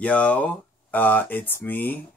Yo, uh, it's me,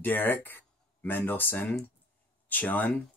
Derick Mendelsohn, chillin'.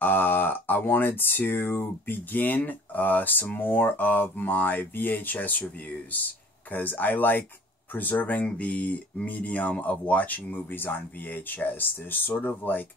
Uh, I wanted to begin uh, some more of my VHS reviews because I like preserving the medium of watching movies on VHS. There's sort of like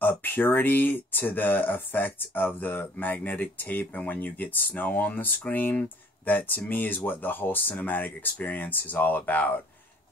a purity to the effect of the magnetic tape and when you get snow on the screen that to me is what the whole cinematic experience is all about.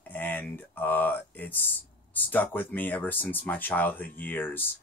And uh, it's stuck with me ever since my childhood years.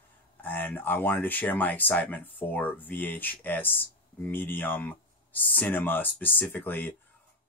And I wanted to share my excitement for VHS medium cinema specifically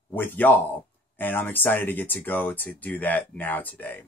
with y'all. And I'm excited to get to go to do that now today.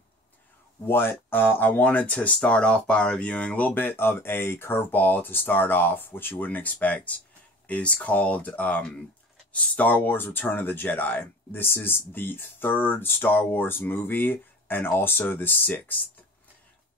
What uh, I wanted to start off by reviewing a little bit of a curveball to start off, which you wouldn't expect, is called um, Star Wars Return of the Jedi. This is the third Star Wars movie and also the sixth.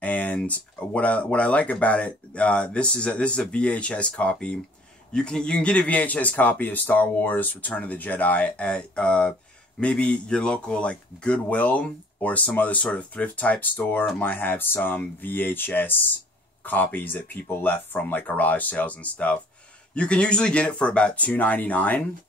And what I what I like about it, uh, this is a, this is a VHS copy. You can you can get a VHS copy of Star Wars Return of the Jedi at uh, maybe your local like Goodwill or some other sort of thrift type store might have some VHS copies that people left from like garage sales and stuff. You can usually get it for about two ninety nine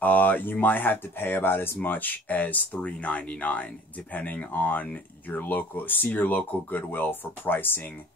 uh, you might have to pay about as much as $3.99 depending on your local see your local goodwill for pricing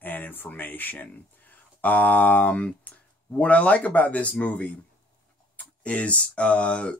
and information. Um, what i like about this movie is uh,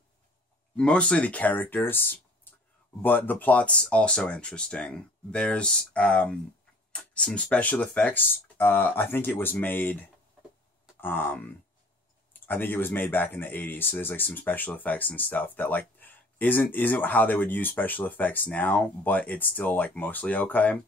mostly the characters but the plot's also interesting. There's um, some special effects. Uh, i think it was made um, I think it was made back in the 80s. So there's like some special effects and stuff that like isn't isn't how they would use special effects now, but it's still like mostly okay.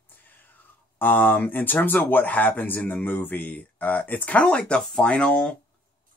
Um, in terms of what happens in the movie, uh, it's kind of like the final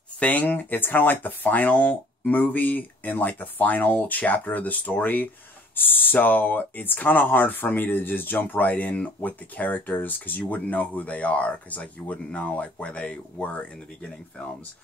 thing. It's kind of like the final movie in like the final chapter of the story. So it's kind of hard for me to just jump right in with the characters because you wouldn't know who they are because like you wouldn't know like where they were in the beginning films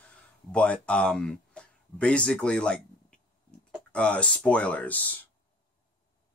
but um, basically like uh, spoilers.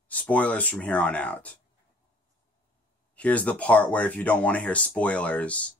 Spoilers from here on out. Here's the part where if you don't want to hear spoilers,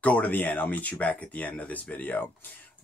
go to the end. I'll meet you back at the end of this video.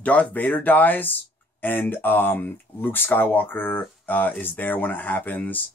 Darth Vader dies, and um, Luke Skywalker uh, is there when it happens,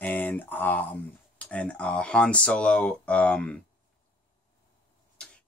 and um, and uh, Han Solo um,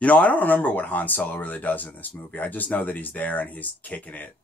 you know, I don't remember what Han Solo really does in this movie. I just know that he's there and he's kicking it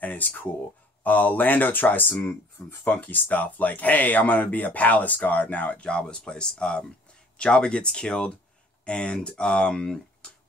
and he's cool. Uh, Lando tries some, some, funky stuff like, hey, I'm going to be a palace guard now at Jabba's place. Um, Jabba gets killed and um,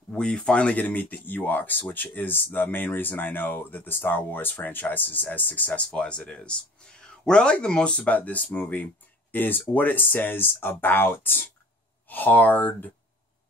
we finally get to meet the Ewoks, which is the main reason I know that the Star Wars franchise is as successful as it is. What I like the most about this movie is what it says about hard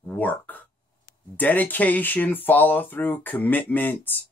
work dedication, follow through, commitment,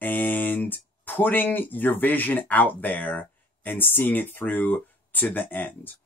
and putting your vision out there and seeing it through to the end.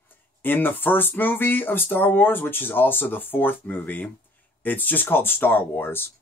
In the first movie of Star Wars, which is also the fourth movie, it's just called Star Wars.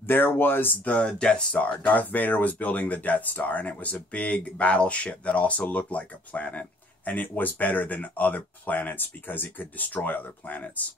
There was the Death Star. Darth Vader was building the Death Star, and it was a big battleship that also looked like a planet. And it was better than other planets because it could destroy other planets.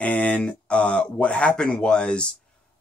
And uh, what happened was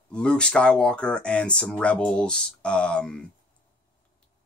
Luke Skywalker and some rebels um,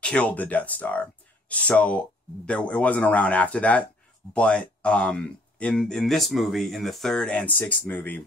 killed the Death Star. So there, it wasn't around after that. But um, in in this movie, in the third and sixth movie,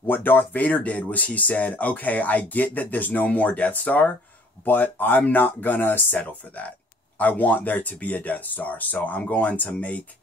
what Darth Vader did was he said, "Okay, I get that there's no more Death Star, but I'm not gonna settle for that. I want there to be a Death Star, so I'm going to make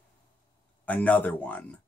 another one."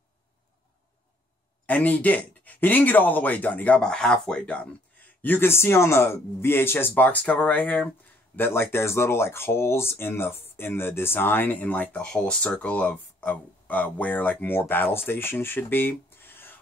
And he did. He didn't get all the way done. He got about halfway done. You can see on the VHS box cover right here that like there's little like holes in the in the design in like the whole circle of of uh, where like more battle stations should be.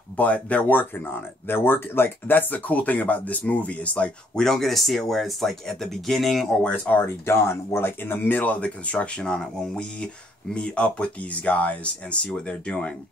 But they're working on it. They're work like that's the cool thing about this movie is like we don't get to see it where it's like at the beginning or where it's already done. We're like in the middle of the construction on it when we meet up with these guys and see what they're doing.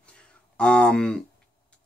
Um,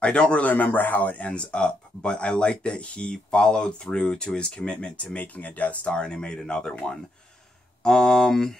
I don't really remember how it ends up, but I like that he followed through to his commitment to making a Death Star and he made another one. Um,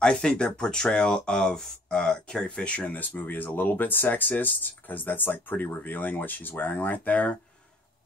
I think their portrayal of uh, Carrie Fisher in this movie is a little bit sexist because that's like pretty revealing what she's wearing right there.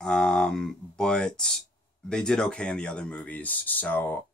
Um, but they did okay in the other movies, so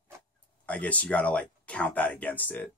I guess you gotta like count that against it.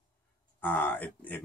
Uh, it, it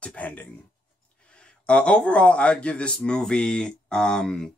depending. Uh, overall, I'd give this movie. Um,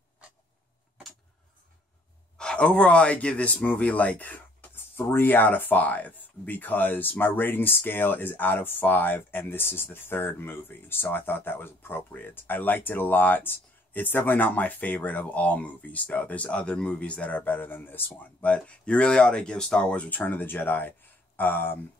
overall, I give this movie like three out of five because my rating scale is out of five, and this is the third movie, so I thought that was appropriate. I liked it a lot. It's definitely not my favorite of all movies, though. There's other movies that are better than this one, but you really ought to give Star Wars: Return of the Jedi. Um,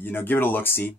you know, give it a look. See,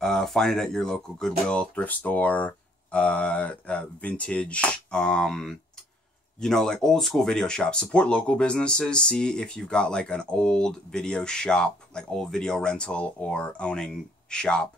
uh, find it at your local Goodwill, thrift store, uh, uh, vintage. Um, you know, like old school video shops. Support local businesses. See if you've got like an old video shop, like old video rental or owning shop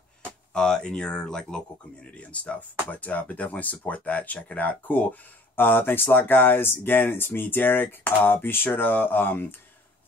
uh, in your like local community and stuff. But uh, but definitely support that. Check it out. Cool. Uh, thanks a lot, guys. Again, it's me, Derick. Uh, be sure to um,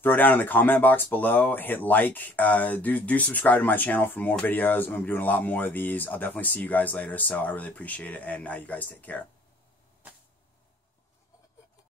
throw down in the comment box below. Hit like. Uh, do do subscribe to my channel for more videos. I'm gonna be doing a lot more of these. I'll definitely see you guys later. So I really appreciate it, and uh, you guys take care.